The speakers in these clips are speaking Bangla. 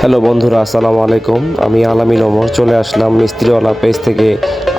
হ্যালো বন্ধুরা, আসসালামু আলাইকুম। আমি আলামিন ওমর, চলে আসলাম মিস্ত্রিওয়ালা পেজ থেকে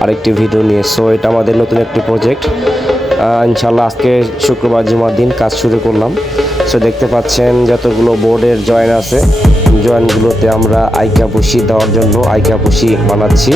আরেকটি ভিডিও নিয়ে। সো এটা আমাদের নতুন একটি প্রজেক্ট ইনশাল্লাহ আজকে শুক্রবার জুমার দিন, কাজ শুরু করলাম। সো দেখতে পাচ্ছেন যতগুলো বোর্ডের জয়েন আছে, জয়েনগুলোতে আমরা আইকা পুষি দেওয়ার জন্য আইকা পুষি বানাচ্ছি।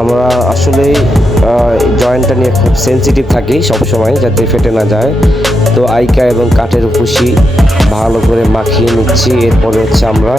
আমরা আসলেই জয়েন্টটা নিয়ে খুব সেনসিটিভ থাকি সবসময়, যাতে ফেটে না যায়। তো আইকা এবং কাঠের কুশি ভালো করে মাখিয়ে নিচ্ছি। এরপরে হচ্ছে আমরা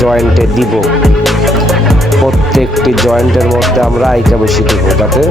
জয়েন্টে দিব। প্রত্যেকটি জয়েন্টের মধ্যে আমরা আইকা বসিয়ে দেবো যাতে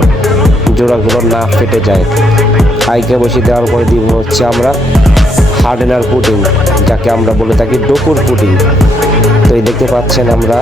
জোড়াগুলো না ফেটে যায়। আইকা বসিয়ে দেওয়ার পরে দিব হচ্ছে আমরা হার্ডেনার পুডিং যাকে আমরা বলে থাকি ডকুর পুডিং তো এই দেখতে পাচ্ছেন আমরা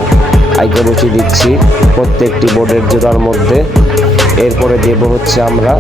আইকা বসিয়ে দিচ্ছি প্রত্যেকটি বোর্ডের জোড়ার মধ্যে। এরপরে দেব হচ্ছে আমরা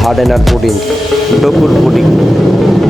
হার্ডেনার পুডিং ডকুর পুডিং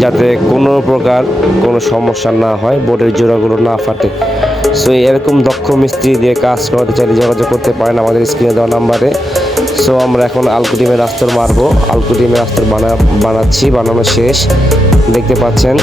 যাতে কোনো প্রকার কোনো সমস্যা না হয়, বোর্ডের জোড়াগুলো না ফাটে। সো এরকম দক্ষ মিস্ত্রি দিয়ে কাজ করাতে চাইলে যোগাযোগ করতে পারেন আমাদের স্ক্রিনে দেওয়া নাম্বারে। সো আমরা এখন আলকুটিমের আস্তর মারবো। আলকুটিমের আস্তর বানা, বানাচ্ছি, বানানো শেষ। দেখতে পাচ্ছেন,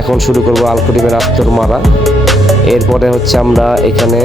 এখন শুরু করব আলকুটিমের আস্তর মারা। এরপরে হচ্ছে আমরা এখানে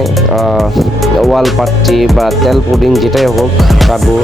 ওয়াল পাট্টি বা তেল পুডিং যেটাই হোক কাটবো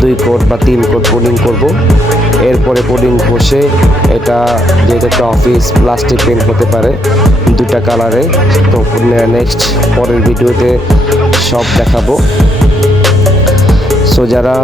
দুই কোট বা তিন কোট পুডিং করব। এরপরে পুডিং বসে এটা যেহেতু একটা অফিস, প্লাস্টিক পেন্ট হতে পারে দুটা কালারে। তো নেক্সট পরের ভিডিওতে সব দেখাবো। সো যারা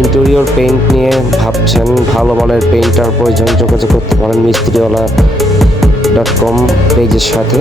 ইন্টেরিয়র পেইন্ট নিয়ে ভাবছেন, ভালো মানের পেইন্টার প্রয়োজন যোগাযোগ করতে পারেন, মিস্ত্রিওয়ালা ডট কম পেজের সাথে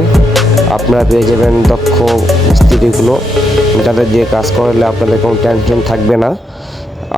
আপনারা পেয়ে যাবেন দক্ষ মিস্ত্রিগুলো যাদের দিয়ে কাজ করলে আপনাদের কোনো টেনশন থাকবে না।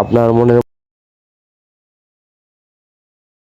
আপনার মনের